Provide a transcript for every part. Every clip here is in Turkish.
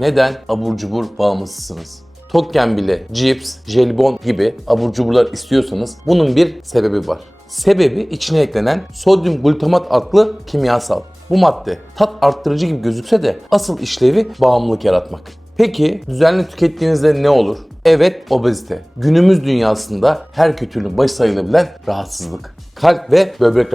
Neden abur cubur bağımlısısınız? Tokken bile cips, jelibon gibi abur cuburlar istiyorsanız bunun bir sebebi var. Sebebi içine eklenen sodyum glutamat adlı kimyasal. Bu madde tat arttırıcı gibi gözükse de asıl işlevi bağımlılık yaratmak. Peki düzenli tükettiğinizde ne olur? Evet obezite. Günümüz dünyasında her kötülüğün başı sayılabilen rahatsızlık. Kalp ve böbrek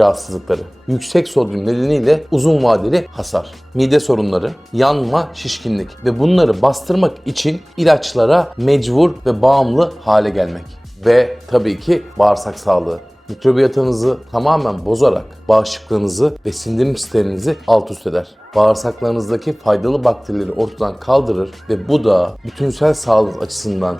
rahatsızlıkları. Yüksek sodyum nedeniyle uzun vadeli hasar. Mide sorunları, yanma, şişkinlik ve bunları bastırmak için ilaçlara mecbur ve bağımlı hale gelmek. Ve tabii ki bağırsak sağlığı mikrobiyatınızı tamamen bozarak bağışıklığınızı ve sindirim sisteminizi alt üst eder. Bağırsaklarınızdaki faydalı bakterileri ortadan kaldırır ve bu da bütünsel sağlık açısından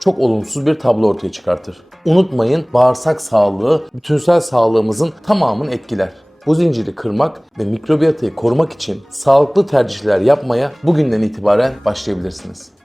çok olumsuz bir tablo ortaya çıkartır. Unutmayın bağırsak sağlığı bütünsel sağlığımızın tamamını etkiler. Bu zinciri kırmak ve mikrobiyatayı korumak için sağlıklı tercihler yapmaya bugünden itibaren başlayabilirsiniz.